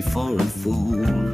before a fool.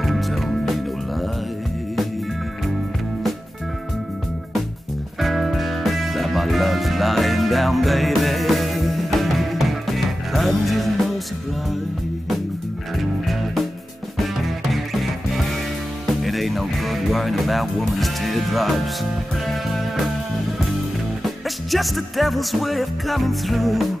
way of coming through.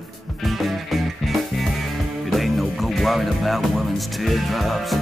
It ain't no good worrying about women's teardrops.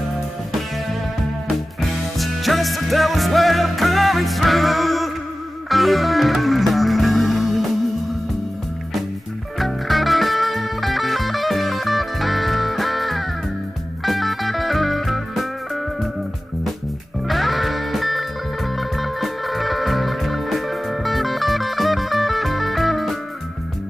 It's just the devil's way.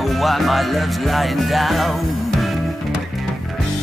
know why my love's lying down.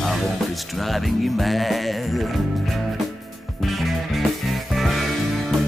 I hope it's driving you mad.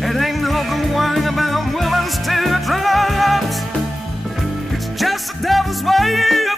It ain't no good whine about women's teardrops. It's just the devil's way.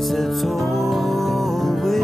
place always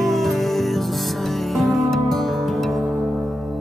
the same.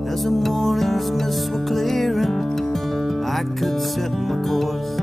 As the morning's mist was clearing, I could set my course.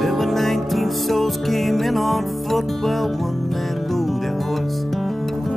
There were 19 souls came in on foot, well, one man rode a horse.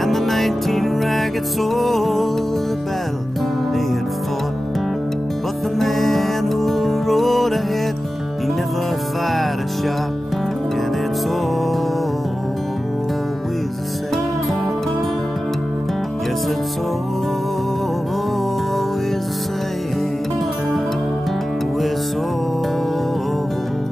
And the 19 ragged souls, the battle they had fought. But the man who rode ahead, he never fired a shot.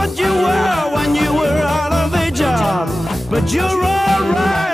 what you were when you were out of a job, but you're alright.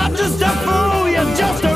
not just a fool, you're just a